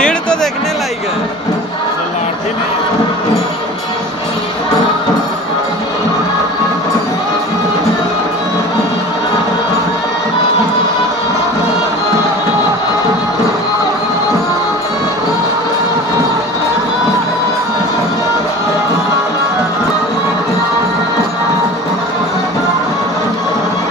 भीड़ तो देखने लायक है।